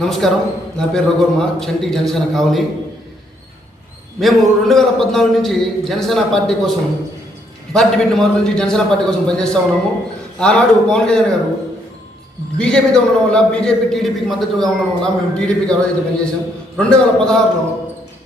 నమస్కారం. నా పేరు రఘువర్మ చంటి జనసేన కావలి. మేము రెండు వేల పద్నాలుగు నుంచి జనసేన పార్టీ కోసం పార్టీ పెట్టిన మొదటి నుంచి జనసేన పార్టీ కోసం పనిచేస్తూ ఉన్నాము. ఆనాడు పవన్ కళ్యాణ్ గారు బీజేపీతో ఉండడం వల్ల బీజేపీ టీడీపీకి మద్దతుగా ఉండడం వల్ల మేము టీడీపీకి ఆ రోజైతే పనిచేసాం రెండు వేల పదహారులో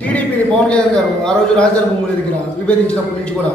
టీడీపీని పవన్ కళ్యాణ్ గారు ఆ రోజు రాజధాని భూముల దగ్గర విభేదించినప్పటి నుంచి కూడా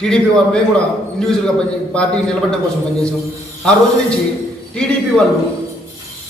టీడీపీ వాళ్ళు మేము కూడా ఇండివిజువల్గా పని పార్టీ నిలబడడం కోసం పనిచేసాం ఆ రోజు నుంచి టీడీపీ వాళ్ళు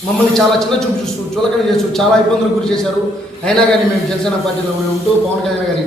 మమ్మల్ని చాలా చిన్న చూపు చూస్తూ చులకన చేస్తూ చాలా ఇబ్బందులకు గురి చేశారు. అయినా కానీ మేము జనసేన పార్టీలో ఉంటూ పవన్ కళ్యాణ్ గారి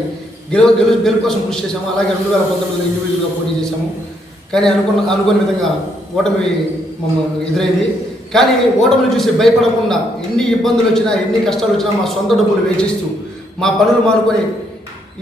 గెలువ గెలు గెలుపు కోసం కృషి చేశాము. అలాగే రెండు వేల పంతొమ్మిదిలో ఇండివిజువల్గా పోటీ చేశాము. కానీ అనుకున్న అనుకోని విధంగా ఓటమి మమ్మల్ని ఎదురైంది. కానీ ఓటమిని చూసి భయపడకుండా ఎన్ని ఇబ్బందులు వచ్చినా ఎన్ని కష్టాలు వచ్చినా మా సొంత డబ్బులు వేచిస్తూ మా పనులు మానుకొని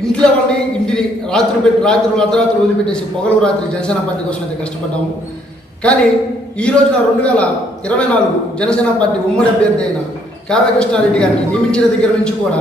ఇంట్లో వాళ్ళని ఇంటిని రాత్రి పెట్టి రాత్రులు అర్ధరాత్రులు వదిలిపెట్టేసి పొగలు రాత్రి జనసేన పార్టీ కోసం అయితే కష్టపడ్డాము. కానీ ఈ రోజున రెండు వేల ఇరవై నాలుగు జనసేన పార్టీ ఉమ్మడి అభ్యర్థి అయిన కావ్యకృష్ణారెడ్డి గారిని నియమించిన దగ్గర నుంచి కూడా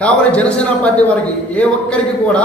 కావలి జనసేన పార్టీ వారికి ఏ ఒక్కరికి కూడా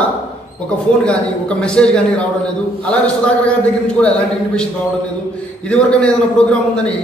ఒక ఫోన్ కానీ ఒక మెసేజ్ కానీ రావడం లేదు. అలాగే సుధాకర్ గారి దగ్గర నుంచి కూడా ఎలాంటి ఇన్విటేషన్ రావడం లేదు. ఇదివరకు ఏదైనా ప్రోగ్రామ్ ఉందని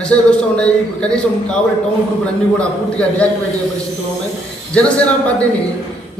మెసేజ్లు వస్తూ ఉన్నాయి. ఇప్పుడు కనీసం కావలి టౌన్ గ్రూపులు అన్నీ కూడా పూర్తిగా డియాక్టివేట్ అయ్యే పరిస్థితిలో ఉన్నాయి. జనసేన పార్టీని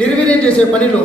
నిర్వీర్యం చేసే పనిలో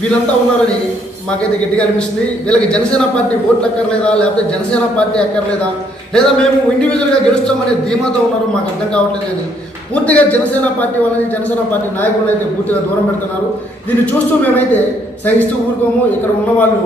వీళ్ళంతా ఉన్నారని మాకైతే గట్టిగా అనిపిస్తుంది. వీళ్ళకి జనసేన పార్టీ ఓట్లు అక్కర్లేదా లేకపోతే జనసేన పార్టీ అక్కర్లేదా? లేదా మేము ఇండివిజువల్గా గెలుస్తామనే ధీమాతో ఉన్నారు మాకు అర్థం కావట్లేదు అని పూర్తిగా జనసేన పార్టీ వాళ్ళని జనసేన పార్టీ నాయకులను అయితే పూర్తిగా దూరం పెడుతున్నారు. దీన్ని చూస్తూ మేమైతే సహిస్తూ ఊరుకోము. ఇక్కడ ఉన్న వాళ్ళు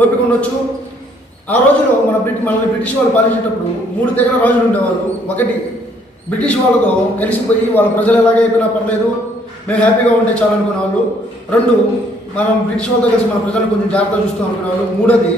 ఓపిక ఉండొచ్చు. ఆ రోజులో మన బ్రిటి మనల్ని బ్రిటిష్ వాళ్ళు పాలించేటప్పుడు మూడు తెగల రాజులు ఉండేవాళ్ళు ఒకటి బ్రిటిష్ వాళ్ళతో కలిసిపోయి వాళ్ళ ప్రజలు ఎలాగైపోయినా పర్లేదు. మేము హ్యాపీగా ఉంటే చాలు అనుకునే వాళ్ళు. రెండు మనం బ్రిటిష్ వాళ్ళతో కలిసి మన ప్రజలను కొంచెం జాగ్రత్త చూస్తూ అనుకునే వాళ్ళు. మూడోది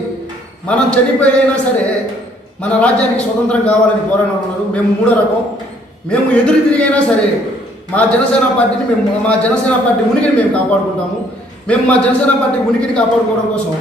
మనం చనిపోయినా సరే మన రాజ్యానికి స్వతంత్రం కావాలని పోరాటం అంటున్నారు ఉన్నారు. మేము మూడో రకం. మేము ఎదురు తిరిగైనా సరే మా జనసేన పార్టీని మేము మా జనసేన పార్టీ ఉనికిని మేము కాపాడుకుంటాము. మేము మా జనసేన పార్టీ ఉనికిని కాపాడుకోవడం కోసం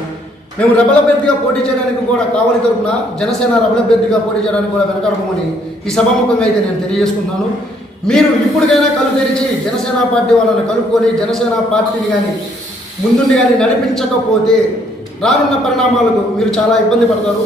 మేము రెబల్ అభ్యర్థిగా పోటీ చేయడానికి కూడా కావలి తరపున జనసేన రెబల్ అభ్యర్థిగా పోటీ చేయడానికి కూడా వెనకడమని ఈ సభాముఖంగా అయితే నేను తెలియజేసుకుంటున్నాను. మీరు ఇప్పటికైనా కళ్ళు తెరిచి జనసేన పార్టీ వాళ్ళని కలుపుకొని జనసేన పార్టీని కానీ ముందుండి కానీ నడిపించకపోతే రానున్న పరిణామాలకు మీరు చాలా ఇబ్బంది పడతారు.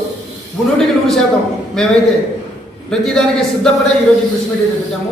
నూటికి నూరు శాతం మేమైతే ప్రతిదానికి సిద్ధపడే ఈరోజు ఈ ప్రెస్ మీట్ అయితే పెట్టాము.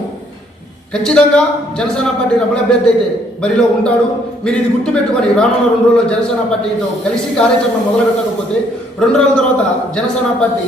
ఖచ్చితంగా జనసేన పార్టీ రమణ అభ్యర్థి అయితే బరిలో ఉంటాడు. మీరు ఇది గుర్తుపెట్టుకొని రానున్న రెండు రోజుల్లో జనసేన పార్టీతో కలిసి కార్యాచరణ మొదలు పెట్టకపోతే రెండు రోజుల తర్వాత జనసేన పార్టీ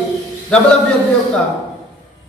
రమణ అభ్యర్థి యొక్క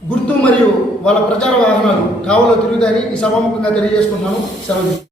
గుర్తు మరియు వాళ్ళ ప్రచార వాహనాలు కావలో తిరుగుతాయని ఈ సభాముఖంగా తెలియజేసుకుంటున్నాను. సెలవు